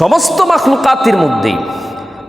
সমস্ত মাখলুকাতের মধ্যে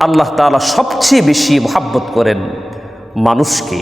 আল্লাহ তাআলা সবচেয়ে বেশি মহাব্বত করেন মানুষকে।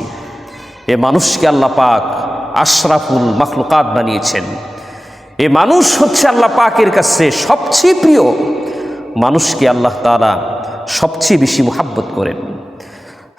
এ মানুষকে আল্লাহ পাক আশরাফুল মাখলুকাত বানিয়েছেন। এ মানুষ হচ্ছে আল্লাহ পাকের কাছে সবচেয়ে প্রিয়। মানুষকে আল্লাহ তালা সবচেয়ে বেশি মহাব্বত করেন।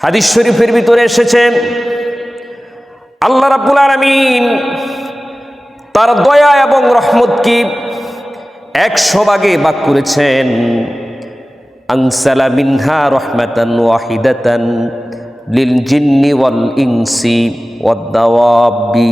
হাদিস শরীফের ভিতরে এসেছে, আল্লাহ রাব্বুল আলামিন তার দয়া এবং রহমত কি? একশো ভাগে বাক করেছেন। আনসালা মিনহা রহমাতান ওয়াহিদাতান লিল জিন্নি ওয়াল ইনসি ওয়াদ্দাওয়াব্বি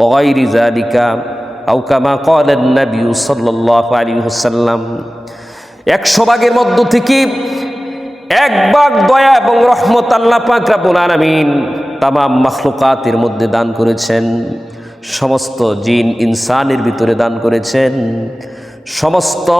ওয়াইরি জালিকা আও কামা ক্বালান নবী সাল্লাল্লাহু আলাইহি ওয়াসাল্লাম। একশো ভাগের মধ্য থেকে এক ভাগ দয়া এবং রহমত আল্লাহ পাক রাব্বুল আলামিন তামাম মখলুকাতের মধ্যে দান করেছেন। সমস্ত জিন ইনসানের ভিতরে দান করেছেন। সমস্ত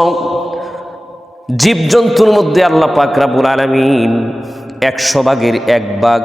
জীবজন্তুর মধ্যে আল্লাহ পাক রাব্বুল আলামিন একশো ভাগের এক ভাগ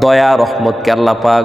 দয়া, রহমতকে আল্লাহ পাক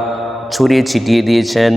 ছড়িয়ে ছিটিয়ে দিয়েছেন।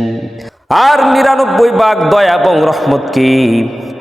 আর নিরানব্বই ভাগ দয়া এবং রহমতকে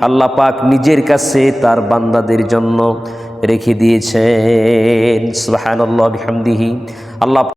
আল্লাহ পাক নিজের কাছে তার বান্দাদের জন্য রেখে দিয়েছেন। সুবহানাল্লাহ, বিহামদিহি। আল্লাহ